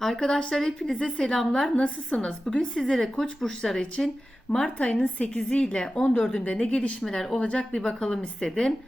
Arkadaşlar hepinize selamlar. Nasılsınız? Bugün sizlere Koç burçları için Mart ayının 8'i ile 14'ünde ne gelişmeler olacak bir bakalım istedim.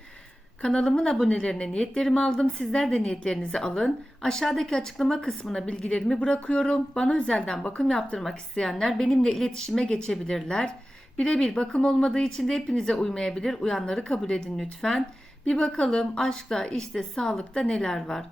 Kanalımın abonelerine niyetlerimi aldım. Sizler de niyetlerinizi alın. Aşağıdaki açıklama kısmına bilgilerimi bırakıyorum. Bana özelden bakım yaptırmak isteyenler benimle iletişime geçebilirler. Birebir bakım olmadığı için de hepinize uymayabilir. Uyanları kabul edin lütfen. Bir bakalım aşkta, işte, sağlıkta neler var.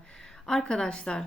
Arkadaşlar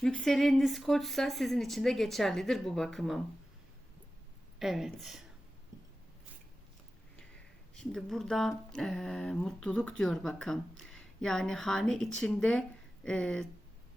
Yükseleniniz koçsa sizin için de geçerlidir bu bakımım. Evet. Şimdi burada e, mutluluk diyor bakın. Yani hane içinde e,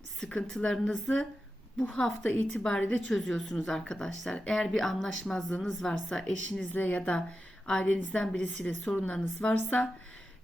sıkıntılarınızı bu hafta itibariyle çözüyorsunuz arkadaşlar. Eğer bir anlaşmazlığınız varsa eşinizle ya da ailenizden birisiyle sorunlarınız varsa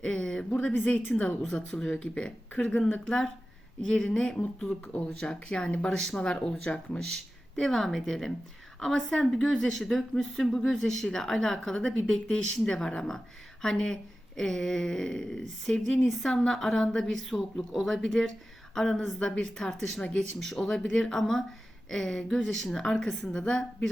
e, burada bir zeytin dalı uzatılıyor gibi. Kırgınlıklar yerine mutluluk olacak. Yani barışmalar olacakmış. Devam edelim. Ama sen bir gözyaşı dökmüşsün. Bu gözyaşıyla alakalı da bir bekleyişin de var ama. Hani e, sevdiğin insanla aranda bir soğukluk olabilir. Aranızda bir tartışma geçmiş olabilir ama e, gözyaşının arkasında da bir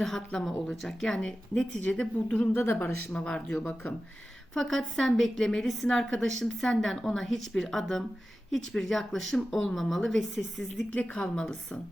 rahatlama olacak. Yani neticede bu durumda da barışma var diyor bakın. Fakat sen beklemelisin arkadaşım. Senden ona hiçbir adım, hiçbir yaklaşım olmamalı ve sessizlikle kalmalısın.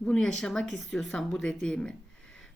Bunu yaşamak istiyorsan bu dediğimi.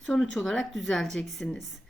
Sonuç olarak düzeleceksiniz.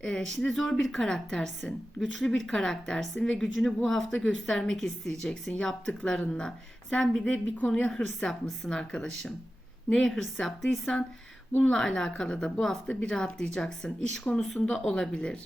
Ee, şimdi zor bir karaktersin, güçlü bir karaktersin ve gücünü bu hafta göstermek isteyeceksin yaptıklarınla. Sen bir de bir konuya hırs yapmışsın arkadaşım. Neye hırs yaptıysan bununla alakalı da bu hafta bir rahatlayacaksın. İş konusunda olabilir.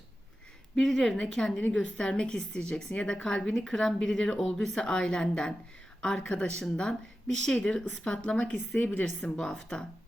Birilerine kendini göstermek isteyeceksin ya da kalbini kıran birileri olduysa ailenden, arkadaşından bir şeyleri ispatlamak isteyebilirsin bu hafta.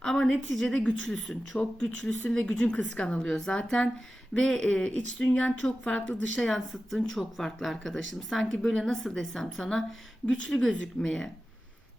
Ama neticede güçlüsün. Çok güçlüsün ve gücün kıskanılıyor zaten. Ve e, iç dünyan çok farklı, dışa yansıttığın çok farklı arkadaşım. Sanki böyle nasıl desem sana güçlü gözükmeye,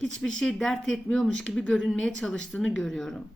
hiçbir şey dert etmiyormuş gibi görünmeye çalıştığını görüyorum.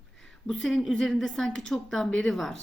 Bu senin üzerinde sanki çoktan beri var.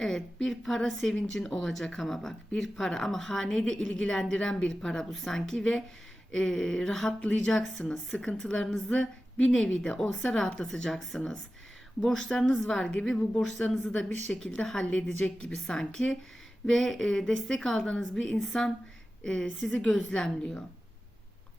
Evet bir para sevincin olacak ama bak bir para ama haneyi de ilgilendiren bir para bu sanki ve e, rahatlayacaksınız. Sıkıntılarınızı bir nevi de olsa rahatlatacaksınız. Borçlarınız var gibi bu borçlarınızı da bir şekilde halledecek gibi sanki ve e, destek aldığınız bir insan e, sizi gözlemliyor.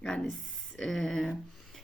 Yani e,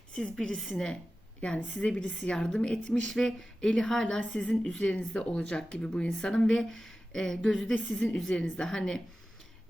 siz birisine yani size birisi yardım etmiş ve eli hala sizin üzerinizde olacak gibi bu insanın ve e, gözü de sizin üzerinizde. Hani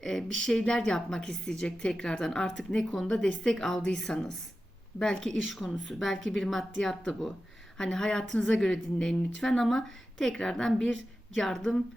e, bir şeyler yapmak isteyecek tekrardan artık ne konuda destek aldıysanız. Belki iş konusu, belki bir maddiyat da bu. Hani hayatınıza göre dinleyin lütfen ama tekrardan bir yardım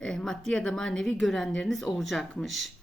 e, maddi ya da manevi görenleriniz olacakmış.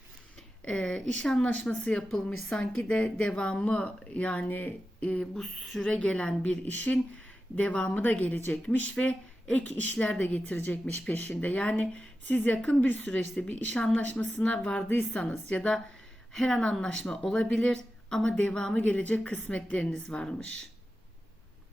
E, iş anlaşması yapılmış sanki de devamı yani e, bu süre gelen bir işin devamı da gelecekmiş ve ek işler de getirecekmiş peşinde. Yani siz yakın bir süreçte bir iş anlaşmasına vardıysanız ya da her an anlaşma olabilir ama devamı gelecek kısmetleriniz varmış.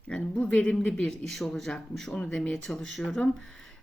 Yani bu verimli bir iş olacakmış. Onu demeye çalışıyorum.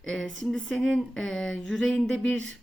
Ee, şimdi senin e, yüreğinde bir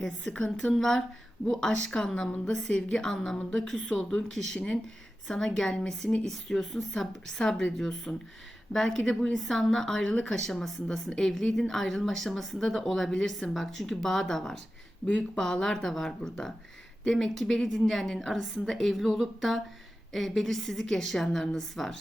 e, sıkıntın var. Bu aşk anlamında, sevgi anlamında küs olduğun kişinin sana gelmesini istiyorsun, sab- sabrediyorsun. Belki de bu insanla ayrılık aşamasındasın. Evliydin, ayrılma aşamasında da olabilirsin bak. Çünkü bağ da var. Büyük bağlar da var burada. Demek ki beni dinleyenlerin arasında evli olup da e, belirsizlik yaşayanlarınız var.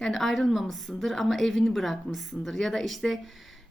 Yani ayrılmamışsındır ama evini bırakmışsındır. Ya da işte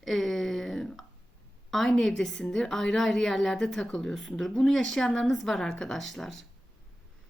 e, aynı evdesindir, ayrı ayrı yerlerde takılıyorsundur. Bunu yaşayanlarınız var arkadaşlar.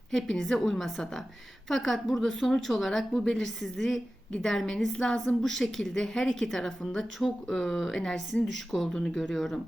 Hepinize uymasa da. Fakat burada sonuç olarak bu belirsizliği gidermeniz lazım. Bu şekilde her iki tarafında çok e, enerjisinin düşük olduğunu görüyorum.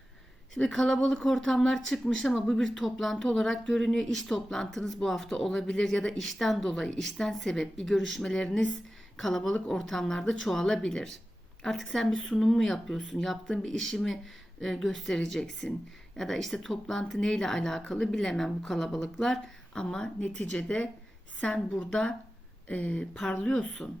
Şimdi kalabalık ortamlar çıkmış ama bu bir toplantı olarak görünüyor. İş toplantınız bu hafta olabilir ya da işten dolayı, işten sebep bir görüşmeleriniz kalabalık ortamlarda çoğalabilir. Artık sen bir sunum mu yapıyorsun, yaptığın bir işi mi e, göstereceksin? Ya da işte toplantı neyle alakalı bilemem bu kalabalıklar ama neticede sen burada e, parlıyorsun.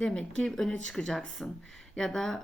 Demek ki öne çıkacaksın ya da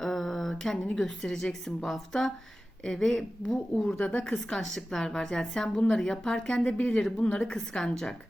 e, kendini göstereceksin bu hafta. E, ve bu uğurda da kıskançlıklar var. Yani sen bunları yaparken de birileri bunları kıskanacak.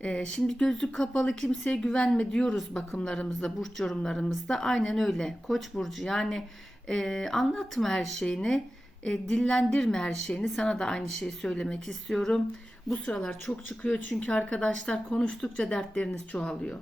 E, şimdi gözlük kapalı kimseye güvenme diyoruz bakımlarımızda, burç yorumlarımızda. Aynen öyle. Koç burcu yani e, anlatma her şeyini, e, dillendirme her şeyini. Sana da aynı şeyi söylemek istiyorum. Bu sıralar çok çıkıyor çünkü arkadaşlar konuştukça dertleriniz çoğalıyor.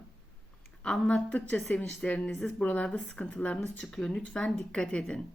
Anlattıkça sevinçleriniz, buralarda sıkıntılarınız çıkıyor. Lütfen dikkat edin.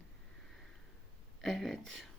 Evet.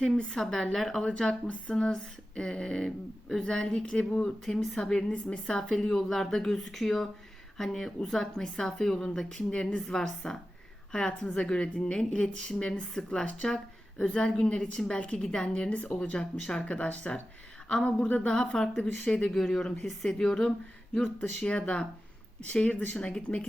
Temiz haberler alacak mısınız? Ee, özellikle bu temiz haberiniz mesafeli yollarda gözüküyor. Hani uzak mesafe yolunda kimleriniz varsa hayatınıza göre dinleyin. İletişimleriniz sıklaşacak. Özel günler için belki gidenleriniz olacakmış arkadaşlar. Ama burada daha farklı bir şey de görüyorum, hissediyorum. Yurt dışı ya da şehir dışına gitmek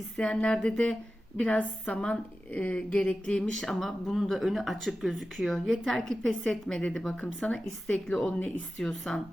isteyenlerde de biraz zaman e, gerekliymiş ama bunun da önü açık gözüküyor. Yeter ki pes etme dedi bakım sana istekli ol ne istiyorsan.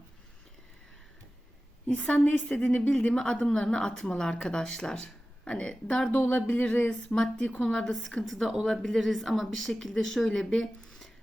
İnsan ne istediğini bildiği mi adımlarını atmalı arkadaşlar. Hani darda olabiliriz, maddi konularda sıkıntıda olabiliriz ama bir şekilde şöyle bir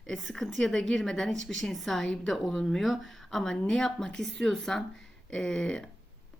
e, sıkıntıya da girmeden hiçbir şeyin sahibi de olunmuyor. Ama ne yapmak istiyorsan e,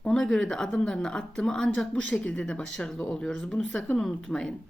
ona göre de adımlarını attığımı ancak bu şekilde de başarılı oluyoruz. Bunu sakın unutmayın.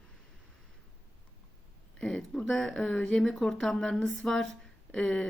Evet, burada e, yemek ortamlarınız var. E,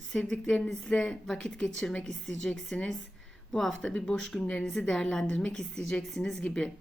sevdiklerinizle vakit geçirmek isteyeceksiniz. Bu hafta bir boş günlerinizi değerlendirmek isteyeceksiniz gibi.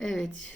Evet.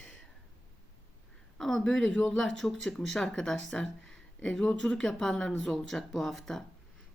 Ama böyle yollar çok çıkmış arkadaşlar. E, yolculuk yapanlarınız olacak bu hafta.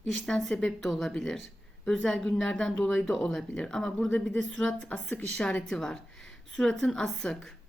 İşten sebep de olabilir. Özel günlerden dolayı da olabilir. Ama burada bir de surat asık işareti var. Suratın asık.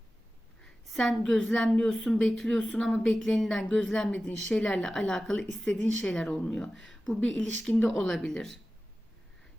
Sen gözlemliyorsun, bekliyorsun ama beklenilen, gözlemlediğin şeylerle alakalı istediğin şeyler olmuyor. Bu bir ilişkinde olabilir.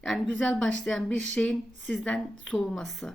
Yani güzel başlayan bir şeyin sizden soğuması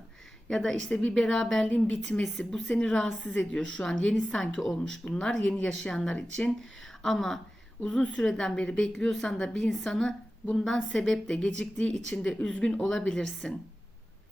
ya da işte bir beraberliğin bitmesi bu seni rahatsız ediyor şu an. Yeni sanki olmuş bunlar yeni yaşayanlar için ama uzun süreden beri bekliyorsan da bir insanı bundan sebeple geciktiği için de üzgün olabilirsin.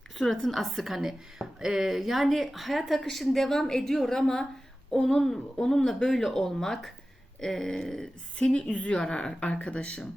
Suratın asık hani ee, yani hayat akışın devam ediyor ama onun onunla böyle olmak e, seni üzüyor arkadaşım.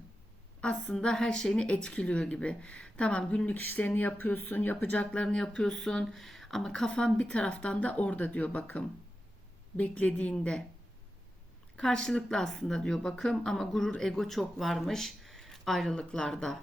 Aslında her şeyini etkiliyor gibi. Tamam günlük işlerini yapıyorsun, yapacaklarını yapıyorsun ama kafan bir taraftan da orada diyor bakım. Beklediğinde. Karşılıklı aslında diyor bakım ama gurur, ego çok varmış ayrılıklarda.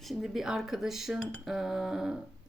Şimdi bir arkadaşın e,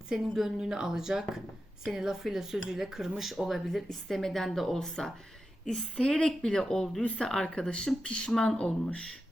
senin gönlünü alacak. Seni lafıyla sözüyle kırmış olabilir istemeden de olsa. İsteyerek bile olduysa arkadaşın pişman olmuş.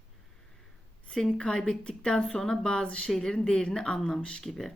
Seni kaybettikten sonra bazı şeylerin değerini anlamış gibi.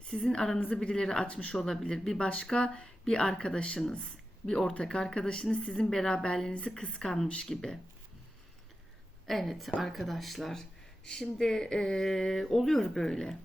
Sizin aranızı birileri açmış olabilir. Bir başka bir arkadaşınız, bir ortak arkadaşınız sizin beraberliğinizi kıskanmış gibi. Evet arkadaşlar. Şimdi e, oluyor böyle.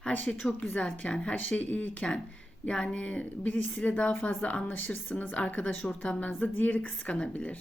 Her şey çok güzelken, her şey iyiyken yani birisiyle daha fazla anlaşırsınız arkadaş ortamlarınızda diğeri kıskanabilir.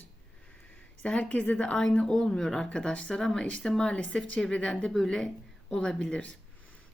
İşte herkeste de aynı olmuyor arkadaşlar ama işte maalesef çevreden de böyle olabilir.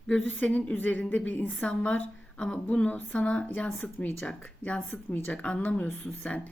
Gözü senin üzerinde bir insan var ama bunu sana yansıtmayacak. Yansıtmayacak anlamıyorsun sen.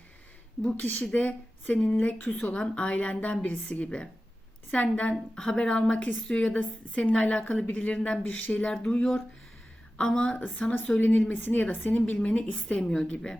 Bu kişi de seninle küs olan ailenden birisi gibi. Senden haber almak istiyor ya da seninle alakalı birilerinden bir şeyler duyuyor ama sana söylenilmesini ya da senin bilmeni istemiyor gibi.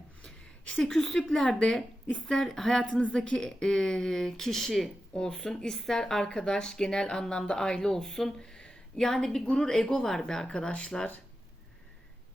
İşte küslüklerde ister hayatınızdaki e, kişi olsun, ister arkadaş, genel anlamda aile olsun. Yani bir gurur ego var be arkadaşlar.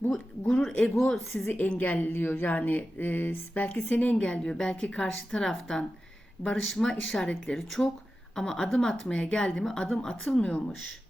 Bu gurur ego sizi engelliyor yani e, belki seni engelliyor, belki karşı taraftan barışma işaretleri çok ama adım atmaya geldi mi adım atılmıyormuş.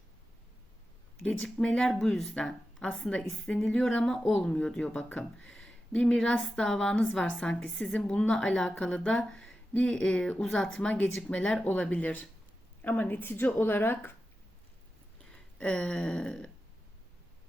Gecikmeler bu yüzden. Aslında isteniliyor ama olmuyor diyor bakın. Bir miras davanız var sanki. Sizin bununla alakalı da bir e, uzatma, gecikmeler olabilir. Ama netice olarak e,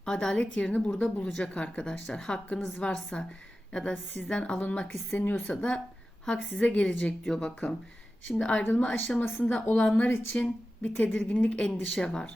adalet yerini burada bulacak arkadaşlar. Hakkınız varsa ya da sizden alınmak isteniyorsa da hak size gelecek diyor bakın. Şimdi ayrılma aşamasında olanlar için bir tedirginlik, endişe var.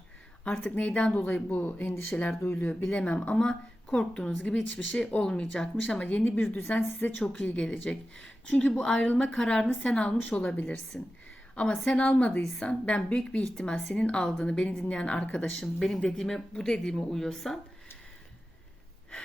Artık neyden dolayı bu endişeler duyuluyor bilemem ama korktuğunuz gibi hiçbir şey olmayacakmış ama yeni bir düzen size çok iyi gelecek. Çünkü bu ayrılma kararını sen almış olabilirsin. Ama sen almadıysan ben büyük bir ihtimal senin aldığını beni dinleyen arkadaşım benim dediğime bu dediğime uyuyorsan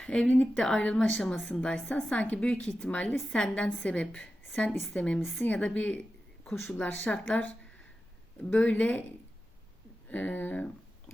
evlenip de ayrılma aşamasındaysan sanki büyük ihtimalle senden sebep sen istememişsin ya da bir koşullar şartlar böyle e,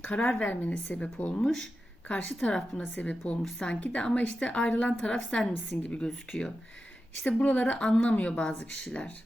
karar vermene sebep olmuş. Karşı taraf buna sebep olmuş sanki de ama işte ayrılan taraf sen misin gibi gözüküyor. İşte buraları anlamıyor bazı kişiler.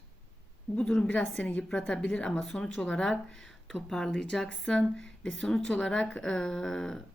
Bu durum biraz seni yıpratabilir ama sonuç olarak toparlayacaksın ve sonuç olarak e,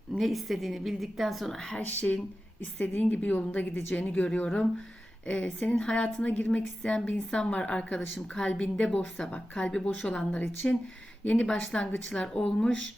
ne istediğini bildikten sonra her şeyin istediğin gibi yolunda gideceğini görüyorum. E, senin hayatına girmek isteyen bir insan var arkadaşım. Kalbinde boşsa bak, kalbi boş olanlar için yeni başlangıçlar olmuş.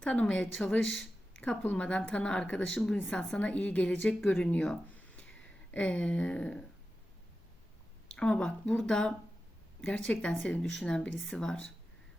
Tanımaya çalış. Kapılmadan tanı arkadaşım. Bu insan sana iyi gelecek görünüyor. Ee, ama bak burada gerçekten seni düşünen birisi var.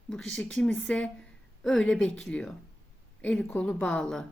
Bu kişi kim ise öyle bekliyor. Eli kolu bağlı.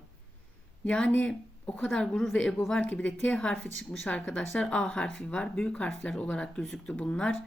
Yani o kadar gurur ve ego var ki bir de T harfi çıkmış arkadaşlar. A harfi var. Büyük harfler olarak gözüktü bunlar.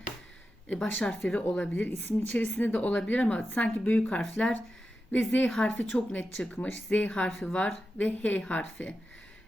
E, baş harfleri olabilir. İsmin içerisinde de olabilir ama sanki büyük harfler ve Z harfi çok net çıkmış. Z harfi var ve H harfi.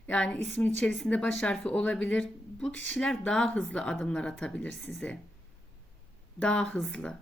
Yani ismin içerisinde baş harfi olabilir. Bu kişiler daha hızlı adımlar atabilir size. Daha hızlı.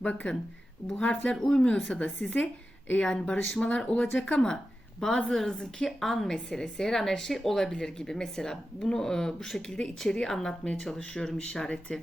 Bakın bu harfler uymuyorsa da size e, yani barışmalar olacak ama bazılarınızınki an meselesi. Her an her şey olabilir gibi. Mesela bunu e, bu şekilde içeriği anlatmaya çalışıyorum işareti.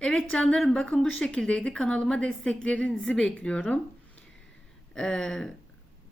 Evet canlarım bakın bu şekildeydi. Kanalıma desteklerinizi bekliyorum. Ee,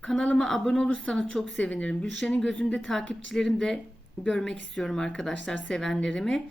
kanalıma abone olursanız çok sevinirim. Gülşen'in gözünde takipçilerim de görmek istiyorum arkadaşlar sevenlerimi.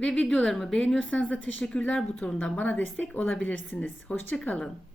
Ve videolarımı beğeniyorsanız da teşekkürler butonundan bana destek olabilirsiniz. Hoşçakalın.